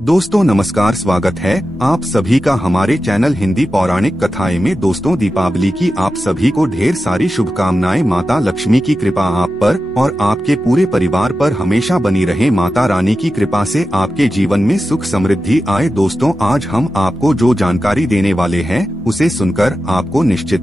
दोस्तों, नमस्कार, स्वागत है आप सभी का हमारे चैनल हिंदी पौराणिक कथाएँ में। दोस्तों, दीपावली की आप सभी को ढेर सारी शुभकामनाएँ। माता लक्ष्मी की कृपा आप पर और आपके पूरे परिवार पर हमेशा बनी रहे। माता रानी की कृपा से आपके जीवन में सुख समृद्धि आए। दोस्तों, आज हम आपको जो जानकारी देने वाले हैं, उसे सुनकर आपको निश्चित।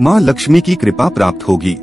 माँ लक्ष्मी की कृपा प्राप्त होगी।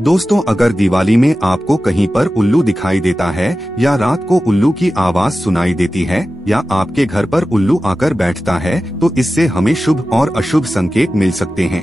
दोस्तों, अगर दिवाली में आपको कहीं पर उल्लू दिखाई देता है, या रात को उल्लू की आवाज़ सुनाई देती है, या आपके घर पर उल्लू आकर बैठता है तो इससे हमें शुभ और अशुभ संकेत मिल सकते हैं।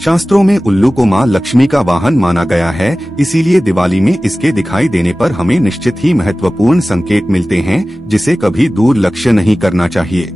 शास्त्रों में उल्लू को माँ लक्ष्मी का वाहन माना गया है, इसीलिए दिवाली में इसके दिखाई देने पर हमें निश्चित ही महत्वपूर्ण संकेत मिलते हैं, जिसे कभी दूर लक्ष्य नहीं करना चाहिए।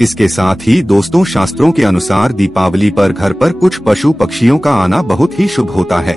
इसके साथ ही दोस्तों शास्त्रों के अनुसार दीपावली पर घर पर कुछ पशु पक्षियों का आना बहुत ही शुभ होता है।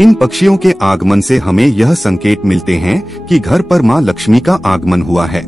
इन पक्षियों के आगमन से हमें यह संकेत मिलते हैं कि घर पर माँ लक्ष्मी का आगमन हुआ है।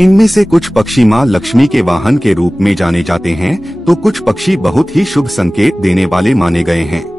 इनमें से कुछ पक्षी माँ लक्ष्मी के वाहन के रूप में जाने जाते हैं तो कुछ पक्षी बहुत ही शुभ संकेत देने वाले माने गए हैं।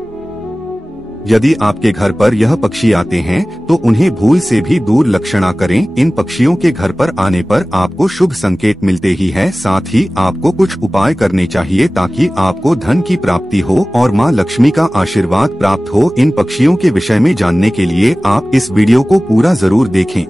यदि आपके घर पर यह पक्षी आते हैं तो उन्हें भूल से भी दूर लक्षणा करें। इन पक्षियों के घर पर आने पर आपको शुभ संकेत मिलते ही है। साथ ही आपको कुछ उपाय करने चाहिए ताकि आपको धन की प्राप्ति हो और माँ लक्ष्मी का आशीर्वाद प्राप्त हो। इन पक्षियों के विषय में जानने के लिए आप इस वीडियो को पूरा ज़रूर देखें।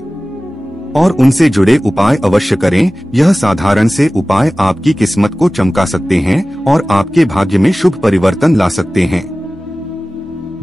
और उनसे जुड़े उपाय अवश्य करें। यह साधारण से उपाय आपकी किस्मत को चमका सकते हैं और आपके भाग्य में शुभ परिवर्तन ला सकते हैं।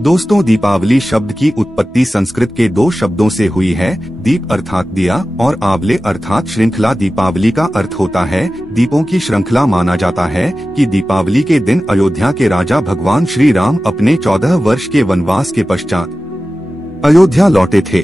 दोस्तों, दीपावली शब्द की उत्पत्ति संस्कृत के दो शब्दों से हुई है, दीप अर्थात दिया और आवले अर्थात श्रृंखला। दीपावली का अर्थ होता है, दीपों की श्रृंखला माना जाता है कि दीपावली के दिन अयोध्या के राजा भगवान श्री राम अपने चौदह वर्ष के वनवास के पश्चात अयोध्या लौटे थे।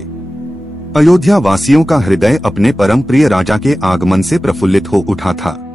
अयोध्या वासियों का हृदय अपने परम प्रिय राजा के आगमन से प्रफुल्लित हो उठा था।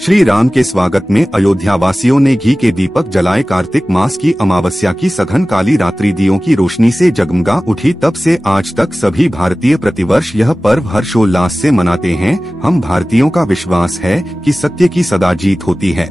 श्री राम के स्वागत में अयोध्या वासियों ने घी के दीपक जलाए कार्तिक मास की अमावस्या की सघन काली रात्रि दियों की रोशनी से जगमगा उठी तब से आज तक सभी भारतीय प्रतिवर्ष यह पर्व हर्षोल्लास से मनाते हैं। हम भारतीयों का विश्वास है कि सत्य की सदा जीत होती है।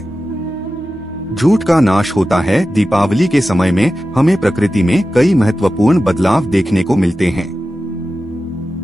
झूठ का नाश होता है। दीपावली के समय में हमें प्रकृति में कई महत्वपूर्ण बदलाव देखने को मिलते हैं।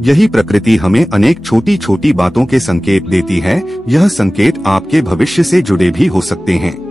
यही प्रकृति हमें अनेक छोटी छोटी बातों के संकेत देती है। यह संकेत आपके भविष्य से जुड़े भी हो सकते हैं।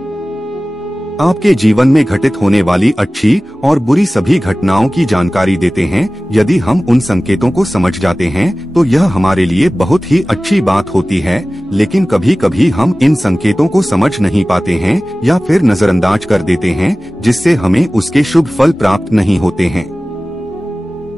आपके जीवन में घटित होने वाली अच्छी और बुरी सभी घटनाओं की जानकारी देते हैं। यदि हम उन संकेतों को समझ जाते हैं तो यह हमारे लिए बहुत ही अच्छी बात होती है। लेकिन कभी कभी हम इन संकेतों को समझ नहीं पाते हैं या फिर नजरअंदाज कर देते हैं, जिससे हमें उसके शुभ फल प्राप्त नहीं होते हैं।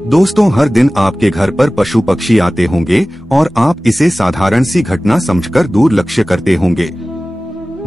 दोस्तों, हर दिन आपके घर पर पशु पक्षी आते होंगे और आप इसे साधारण सी घटना समझकर दूर लक्ष्य करते होंगे।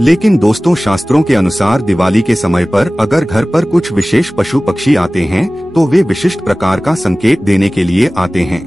लेकिन दोस्तों, शास्त्रों के अनुसार दिवाली के समय पर अगर घर पर कुछ विशेष पशु पक्षी आते हैं तो वे विशिष्ट प्रकार का संकेत देने के लिए आते हैं।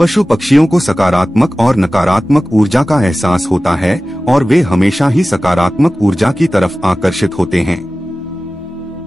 पशु पक्षियों को सकारात्मक और नकारात्मक ऊर्जा का एहसास होता है और वे हमेशा ही सकारात्मक ऊर्जा की तरफ़ आकर्षित होते हैं।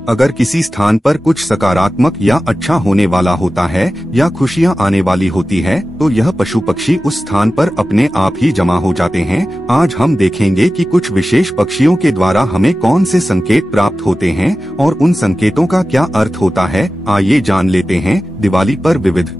अगर किसी स्थान पर कुछ सकारात्मक या अच्छा होने वाला होता है या खुशियाँ आने वाली होती है तो यह पशु पक्षी उस स्थान पर अपने आप ही जमा हो जाते हैं। आज हम देखेंगे कि कुछ विशेष पक्षियों के द्वारा हमें कौन से संकेत प्राप्त होते हैं और उन संकेतों का क्या अर्थ होता है। आइए जान लेते हैं। दिवाली पर विविध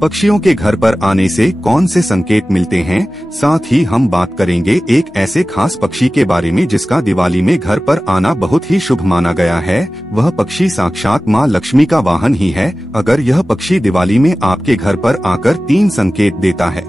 पक्षियों के घर पर आने से कौन से संकेत मिलते हैं? साथ ही हम बात करेंगे एक ऐसे खास पक्षी के बारे में जिसका दिवाली में घर पर आना बहुत ही शुभ माना गया है। वह पक्षी साक्षात माँ लक्ष्मी का वाहन ही है। अगर यह पक्षी दिवाली में आपके घर पर आकर तीन संकेत देता है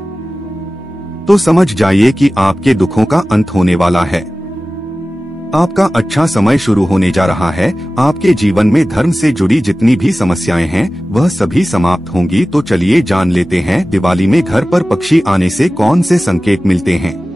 तो समझ जाइए कि आपके दुखों का अंत होने वाला है। आपका अच्छा समय शुरू होने जा रहा है। आपके जीवन में धर्म से जुड़ी जितनी भी समस्याएँ हैं, वह सभी समाप्त होंगी। तो चलिए जान लेते हैं, दिवाली में घर पर पक्षी आने से कौन से संकेत मिलते हैं?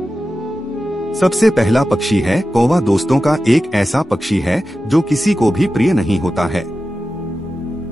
सबसे पहला पक्षी है, कौवा दोस्तों का एक ऐसा पक्षी है, जो किसी को भी प्रिय नहीं होता है।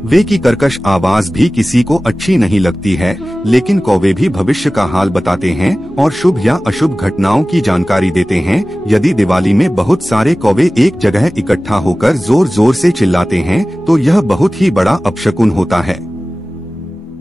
वे की कर्कश आवाज़ भी किसी को अच्छी नहीं लगती है, लेकिन कौवे भी भविष्य का हाल बताते हैं और शुभ या अशुभ घटनाओं की जानकारी देते हैं। यदि दिवाली में बहुत सारे कौवे एक जगह इकट्ठा होकर ज़ोर ज़ोर से चिल्लाते हैं तो यह बहुत ही बड़ा अपशकुन होता है।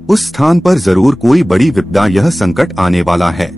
उस स्थान पर ज़रूर कोई बड़ी विपदा यह संकट आने वाला है।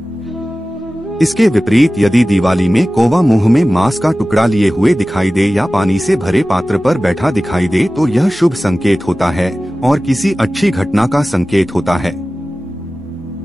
इसके विपरीत यदि दिवाली में कोवा मुँह में मांस का टुकड़ा लिए हुए दिखाई दे या पानी से भरे पात्र पर बैठा दिखाई दे तो यह शुभ संकेत होता है और किसी अच्छी घटना का संकेत होता है।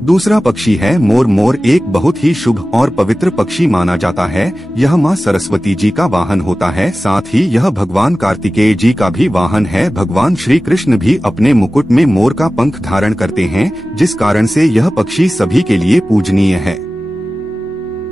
दूसरा पक्षी है मोर। मोर एक बहुत ही शुभ और पवित्र पक्षी माना जाता है। यह माँ सरस्वती जी का वाहन होता है। साथ ही यह भगवान कार्तिकेय जी का भी वाहन है। भगवान श्री कृष्ण भी अपने मुकुट में मोर का पंख धारण करते हैं, जिस कारण से यह पक्षी सभी के लिए पूजनीय है।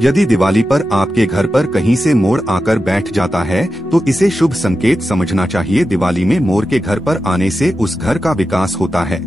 यदि दिवाली पर आपके घर पर कहीं से मोर आकर बैठ जाता है तो इसे शुभ संकेत समझना चाहिए। दिवाली में मोर के घर पर आने से उस घर का विकास होता है।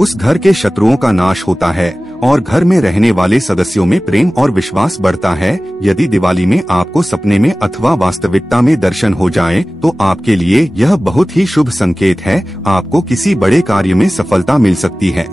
उस घर के शत्रुओं का नाश होता है, और घर में रहने वाले सदस्यों में प्रेम और विश्वास बढ़ता है। यदि दिवाली में आपको सपने में अथवा वास्तविकता में दर्शन हो जाए तो आपके लिए यह बहुत ही शुभ संकेत है। आपको किसी बड़े कार्य में सफलता मिल सकती है।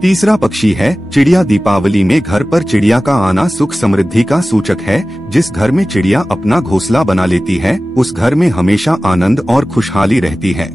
तीसरा पक्षी है, चिड़िया दीपावली में घर पर चिड़िया का आना सुख समृद्धि का सूचक है, जिस घर में चिड़िया अपना घोंसला बना लेती है, उस घर में हमेशा आनंद और खुशहाली रहती है।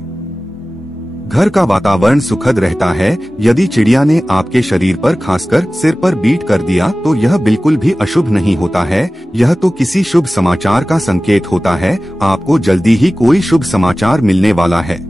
घर का वातावरण सुखद रहता है, यदि चिड़िया ने आपके शरीर पर खासकर सिर पर बीट कर दिया तो यह बिल्कुल भी अशुभ नहीं होता है, यह तो किसी शुभ समाचार का संकेत होता है, आपको जल्दी ही कोई शुभ समाचार मिलने वाला है।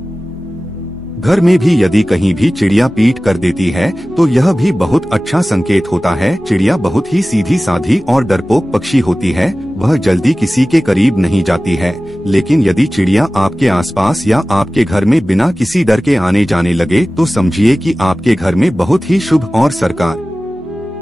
घर में भी यदि कहीं भी चिड़िया पीट कर देती है तो यह भी बहुत अच्छा संकेत होता है। चिड़िया बहुत ही सीधी साधी और डरपोक पक्षी होती है, वह जल्दी किसी के करीब नहीं जाती है। लेकिन यदि चिड़िया आपके आसपास या आपके घर में बिना किसी डर के आने जाने लगे तो समझिए कि आपके घर में बहुत ही शुभ और सरकार।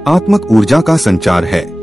आत्मक ऊर्जा का संचार है।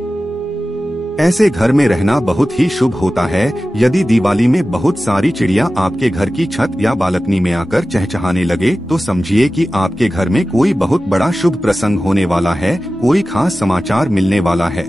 ऐसे घर में रहना बहुत ही शुभ होता है, यदि दिवाली में बहुत सारी चिड़िया आपके घर की छत या बालकनी में आकर चहचहाने लगे तो समझिए कि आपके घर में कोई बहुत बड़ा शुभ प्रसंग होने वाला है, कोई खास समाचार मिलने वाला है।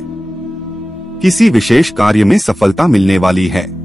किसी विशेष कार्य में सफलता मिलने वाली है।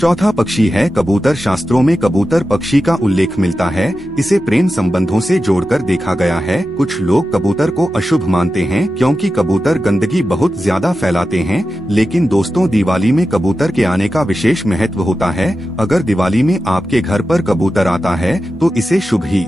चौथा पक्षी है कबूतर। शास्त्रों में कबूतर पक्षी का उल्लेख मिलता है। इसे प्रेम संबंधों से जोड़कर देखा गया है। कुछ लोग कबूतर को अशुभ मानते हैं, क्योंकि कबूतर गंदगी बहुत ज़्यादा फैलाते हैं, लेकिन दोस्तों, दिवाली में कबूतर के आने का विशेष महत्व होता है। अगर दिवाली में आपके घर पर कबूतर आता है तो इसे शुभ ही।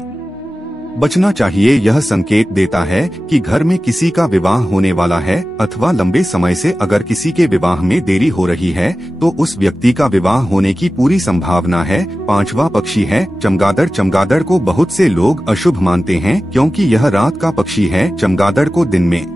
बचना चाहिए यह संकेत देता है कि घर में किसी का विवाह होने वाला है अथवा लंबे समय से अगर किसी के विवाह में देरी हो रही है तो उस व्यक्ति का विवाह होने की पूरी संभावना है। पांचवा पक्षी है, चमगादड़। चमगादड़ को बहुत से लोग अशुभ मानते हैं, क्योंकि यह रात का पक्षी है, चमगादड़ को दिन में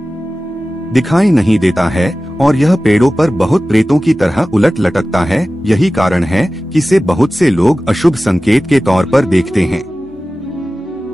दिखाई नहीं देता है, और यह पेड़ों पर बहुत प्रेतों की तरह उलट लटकता है। यही कारण है कि इसे बहुत से लोग अशुभ संकेत के तौर पर देखते हैं।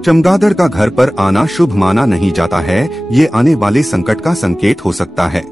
चमगादड़ का घर पर आना शुभ माना नहीं जाता है, ये आने वाले संकट का संकेत हो सकता है।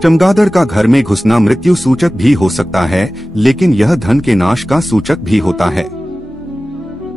चमगादड़ का घर में घुसना मृत्यु सूचक भी हो सकता है, लेकिन यह धन के नाश का सूचक भी होता है।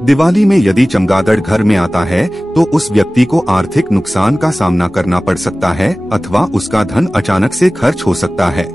दिवाली में यदि चमगादड़ घर में आता है तो उस व्यक्ति को आर्थिक नुकसान का सामना करना पड़ सकता है, अथवा उसका धन अचानक से खर्च हो सकता है।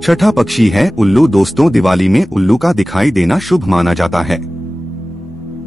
छठा पक्षी है, उल्लू। दोस्तों, दिवाली में उल्लू का दिखाई देना शुभ माना जाता है।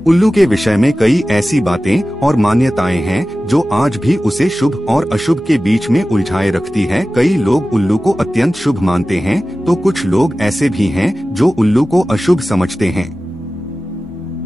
उल्लू के विषय में कई ऐसी बातें और मान्यताएँ हैं, जो आज भी उसे शुभ और अशुभ के बीच में उलझाए रखती है। कई लोग उल्लू को अत्यंत शुभ मानते हैं तो कुछ लोग ऐसे भी हैं, जो उल्लू को अशुभ समझते हैं।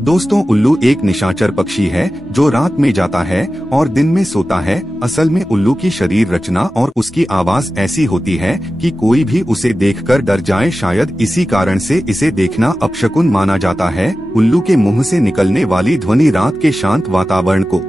दोस्तों, उल्लू एक निशाचर पक्षी है, जो रात में जाता है और दिन में सोता है। असल में उल्लू की शरीर रचना और उसकी आवाज़ ऐसी होती है कि कोई भी उसे देखकर डर जाए। शायद इसी कारण से इसे देखना अपशकुन माना जाता है। उल्लू के मुँह से निकलने वाली ध्वनि रात के शांत वातावरण को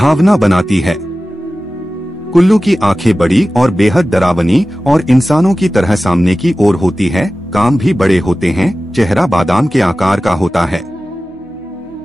भावना बनाती है। कुल्लू की आँखें बड़ी और बेहद डरावनी और इंसानों की तरह सामने की ओर होती है। काम भी बड़े होते हैं। चेहरा बादाम के आकार का होता है।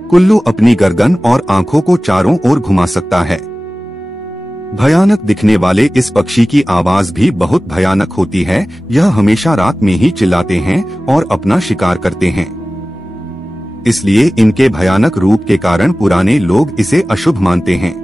कुल्लू अपनी गर्दन और आँखों को चारों ओर घुमा सकता है। भयानक दिखने वाले इस पक्षी की आवाज़ भी बहुत भयानक होती है। यह हमेशा रात में ही चिल्लाते हैं और अपना शिकार करते हैं। इसलिए इनके भयानक रूप के कारण पुराने लोग इसे अशुभ मानते हैं।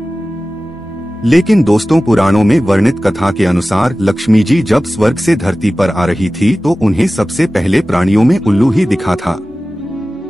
लेकिन दोस्तों, पुराणों में वर्णित कथा के अनुसार लक्ष्मी जी जब स्वर्ग से धरती पर आ रही थी तो उन्हें सबसे पहले प्राणियों में उल्लू ही दिखा था।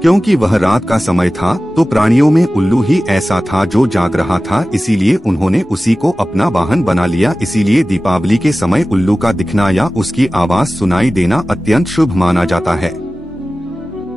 क्योंकि वह रात का समय था तो प्राणियों में उल्लू ही ऐसा था जो जाग रहा था, इसीलिए उन्होंने उसी को अपना वाहन बना लिया। इसीलिए दीपावली के समय उल्लू का दिखना या उसकी आवाज़ सुनाई देना अत्यंत शुभ माना जाता है।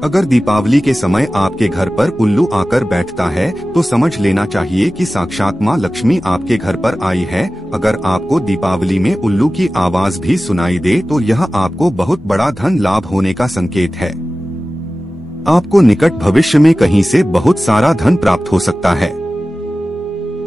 अगर दीपावली के समय आपके घर पर उल्लू आकर बैठता है तो समझ लेना चाहिए कि साक्षात माँ लक्ष्मी आपके घर पर आई है। अगर आपको दीपावली में उल्लू की आवाज़ भी सुनाई दे तो यह आपको बहुत बड़ा धन लाभ होने का संकेत है। आपको निकट भविष्य में कहीं से बहुत सारा धन प्राप्त हो सकता है।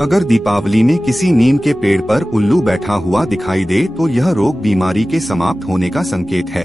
अगर दीपावली में किसी नीम के पेड़ पर उल्लू बैठा हुआ दिखाई दे तो यह रोग बीमारी के समाप्त होने का संकेत है।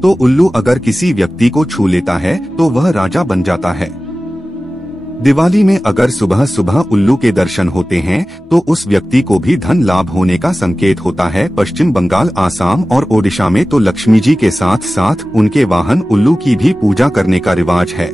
तो उल्लू अगर किसी व्यक्ति को छू लेता है तो वह राजा बन जाता है। दिवाली में अगर सुबह सुबह उल्लू के दर्शन होते हैं तो उस व्यक्ति को भी धन लाभ होने का संकेत होता है। पश्चिम बंगाल, आसाम और ओडिशा में तो लक्ष्मी जी के साथ साथ उनके वाहन उल्लू की भी पूजा करने का रिवाज है।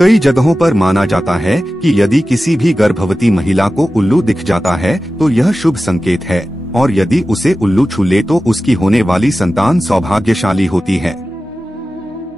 कई जगहों पर माना जाता है कि यदि किसी भी गर्भवती महिला को उल्लू दिख जाता है तो यह शुभ संकेत है, और यदि उसे उल्लू छू ले तो उसकी होने वाली संतान सौभाग्यशाली होती है।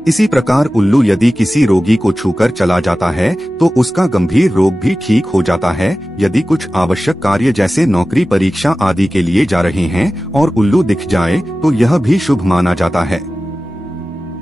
इसी प्रकार उल्लू यदि किसी रोगी को छूकर चला जाता है तो उसका गंभीर रोग भी ठीक हो जाता है। यदि कुछ आवश्यक कार्य जैसे नौकरी परीक्षा आदि के लिए जा रहे हैं और उल्लू दिख जाए तो यह भी शुभ माना जाता है।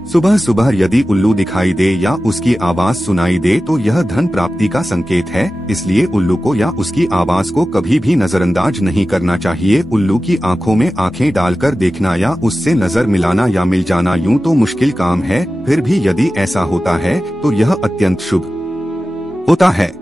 सुबह सुबह यदि उल्लू दिखाई दे या उसकी आवाज़ सुनाई दे तो यह धन प्राप्ति का संकेत है। इसलिए उल्लू को या उसकी आवाज़ को कभी भी नजरअंदाज नहीं करना चाहिए। उल्लू की आँखों में आँखें डालकर देखना या उससे नज़र मिलाना या मिल जाना यूँ तो मुश्किल काम है। फिर भी यदि ऐसा होता है तो यह अत्यंत शुभ होता है।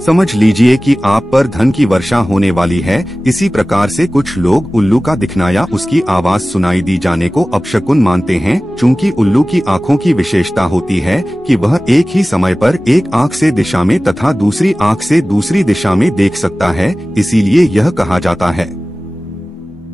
समझ लीजिए कि आप पर धन की वर्षा होने वाली है। इसी प्रकार से कुछ लोग उल्लू का दिखना या उसकी आवाज़ सुनाई दी जाने को अपशकुन मानते हैं। चूँकि उल्लू की आँखों की विशेषता होती है कि वह एक ही समय पर एक आँख से दिशा में तथा दूसरी आँख से दूसरी दिशा में देख सकता है, इसीलिए यह कहा जाता है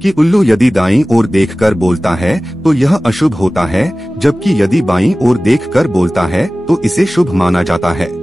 कि उल्लू यदि दाई ओर देखकर बोलता है तो यह अशुभ होता है, जबकि यदि बाई ओर देखकर बोलता है तो इसे शुभ माना जाता है।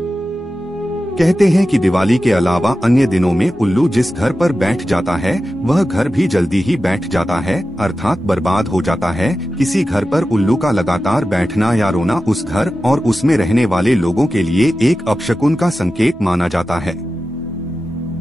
कहते हैं कि दिवाली के अलावा अन्य दिनों में उल्लू जिस घर पर बैठ जाता है, वह घर भी जल्दी ही बैठ जाता है, अर्थात बर्बाद हो जाता है। किसी घर पर उल्लू का लगातार बैठना या रोना उस घर और उसमें रहने वाले लोगों के लिए एक अपशकुन का संकेत माना जाता है।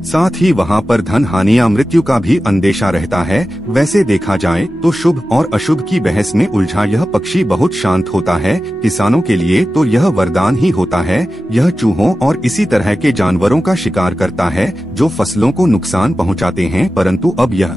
साथ ही वहाँ पर धन हानि या मृत्यु का भी अंदेशा रहता है, वैसे देखा जाए तो शुभ और अशुभ की बहस में उलझा यह पक्षी बहुत शांत होता है, किसानों के लिए तो यह वरदान ही होता है, यह चूहों और इसी तरह के जानवरों का शिकार करता है, जो फ़सलों को नुकसान पहुँचाते हैं, परंतु अब यह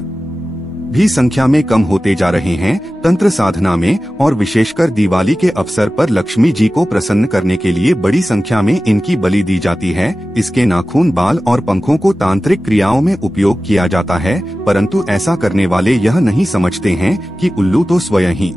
भी संख्या में कम होते जा रहे हैं, तंत्र साधना में और विशेषकर दिवाली के अवसर पर लक्ष्मी जी को प्रसन्न करने के लिए बड़ी संख्या में इनकी बलि दी जाती है। इसके नाखून बाल और पंखों को तांत्रिक क्रियाओं में उपयोग किया जाता है, परंतु ऐसा करने वाले यह नहीं समझते हैं कि उल्लू तो स्वयं ही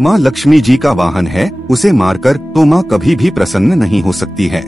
माँ लक्ष्मी जी का वाहन है, उसे मारकर तो माँ कभी भी प्रसन्न नहीं हो सकती है।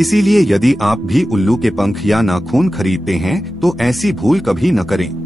इसीलिए यदि आप भी उल्लू के पंख या नाखून खरीदते हैं तो ऐसी भूल कभी न करें।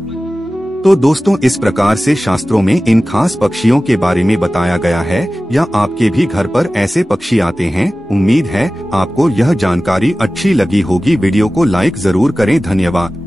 तो दोस्तों, इस प्रकार से शास्त्रों में इन खास पक्षियों के बारे में बताया गया है, या आपके भी घर पर ऐसे पक्षी आते हैं, उम्मीद है आपको यह जानकारी अच्छी लगी होगी। वीडियो को लाइक ज़रूर करें, धन्यवाद।